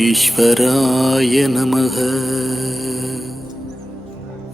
முனீஸ்வராய நமக.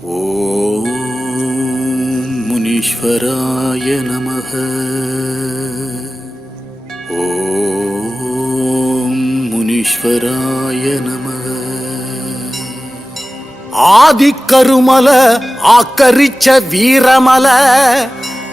ஓம் முனீஸ்வராய நமக. ஓம் முனீஸ்வராய நமக. ஆதிக்கருமல ஆக்கரிச்ச வீரமல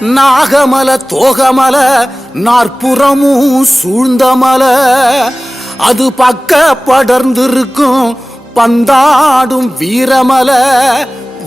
நாகமல தோகமல நாற்புறமும் சூழ்ந்தமல அது பக்க படர்ந்திருக்கும் பந்தாடும் வீரமல.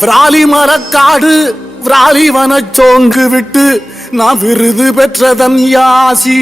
விராலி மரக்காடு விராலிவன சோங்கு விட்டு நான் விருது பெற்றதன் யாசி.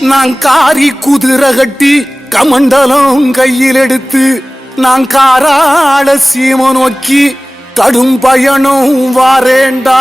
நான் காரி குதிரை கட்டி கமண்டலம் கையில் எடுத்து நான் காராள சீம நோக்கி கடும் பயணம் வாரேண்டா.